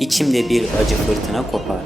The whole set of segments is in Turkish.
İçimde bir acı fırtına kopar.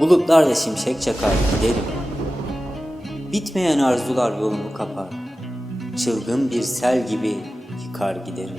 Bulutlarla şimşek çakar giderim. Bitmeyen arzular yolumu kapar. Çılgın bir sel gibi yıkar giderim.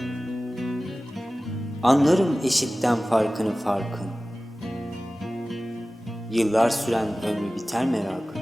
Anlarım eşitten farkını farkın. Yıllar süren ömrü biter merakın.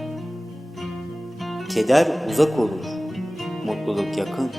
Keder uzak olur, mutluluk yakın.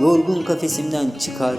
Yorgun kafesimden çıkar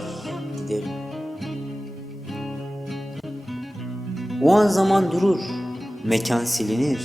O an zaman durur, mekan silinir,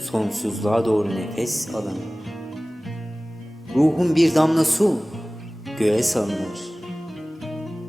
sonsuzluğa doğru nefes alınır. Ruhum bir damla su, göğe salınır,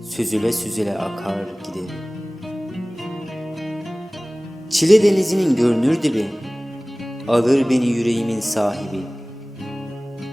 süzüle süzüle akar giderim. Çile denizinin görünür dibi, alır beni yüreğimin sahibi.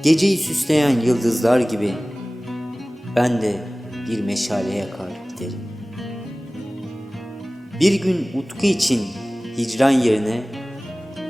Geceyi süsleyen yıldızlar gibi, ben de bir meşale yakar giderim. Bir gün utku için hicran yerine,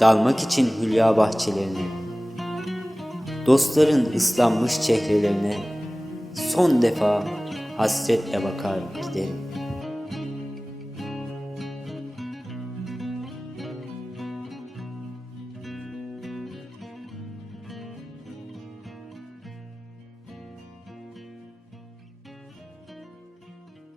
dalmak için hülya bahçelerine, dostların ıslanmış çehrelerine son defa hasretle bakar giderim.